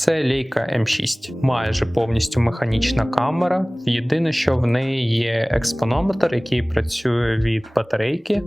Це лейка М6, майже повністю механічна камера. Єдине, що в неї є експонометр, який працює від батарейки.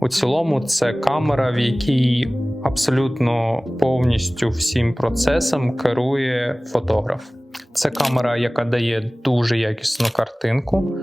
У цілому, це камера, в якій абсолютно повністю всім процесом керує фотограф. Це камера, яка дає дуже якісну картинку,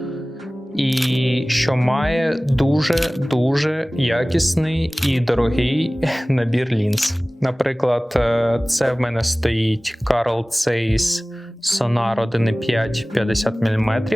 і що має дуже дуже якісний і дорогий набір лінз. Наприклад, е, це в мене стоїть Carl Zeiss Sonar 1.5 50 мм.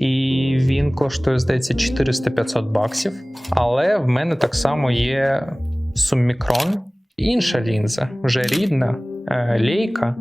І він коштує, здається, 400-500 баксів. Але в мене так само є Summicron, інша лінза, вже рідна е, лейка,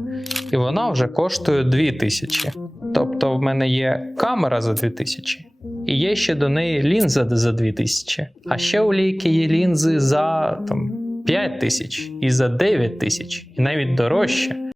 і вона вже коштує 2000. Тобто в мене є камера за 2000, і є ще до неї лінза за 2000. А ще у лейки є лінзи за там, 5000 і за 9000, і навіть дорожче.